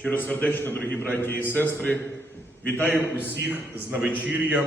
Щиросердечно, дорогі браті і сестри, вітаю усіх з навечір'ям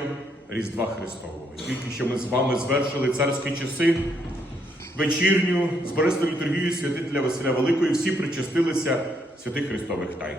Різдва Христового. Тільки що ми з вами звершили царські часи, вечірню з Борисної літургії святителя Василя Великого, і всі причастилися святих Христових тайн.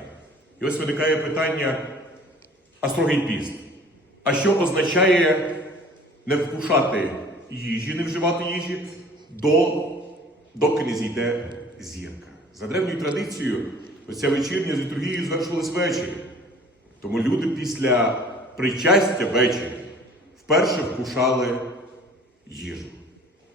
І ось виникає питання, а строгий піст. А що означає не вкушати їжі, не вживати їжі до, доки не зійде зірка? За древньою традицією, оця вечірня з літургією звершилась ввечері. Тому люди після причастя ввечері вперше вкушали їжу.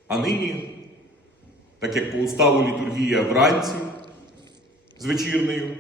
А нині, так як по уставу літургія вранці з вечірнею,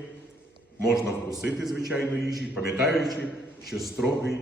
можна вкусити звичайно їжі, пам'ятаючи, що строгий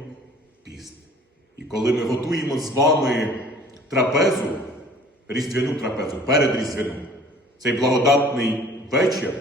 піст. І коли ми готуємо з вами трапезу, різдвяну трапезу, перед різдвяну, цей благодатний вечір,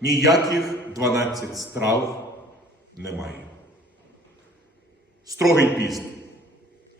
ніяких 12 страв немає. Строгий піст.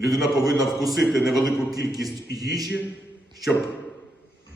Людина повинна вкусити невелику кількість їжі, щоб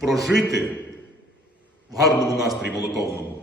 прожити в гарному настрої молотовному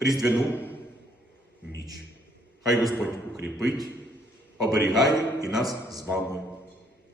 різдвяну ніч. Хай Господь укріпить, оберігає і нас з вами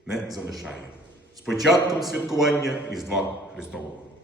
не залишає. З початком святкування Різдва Христового.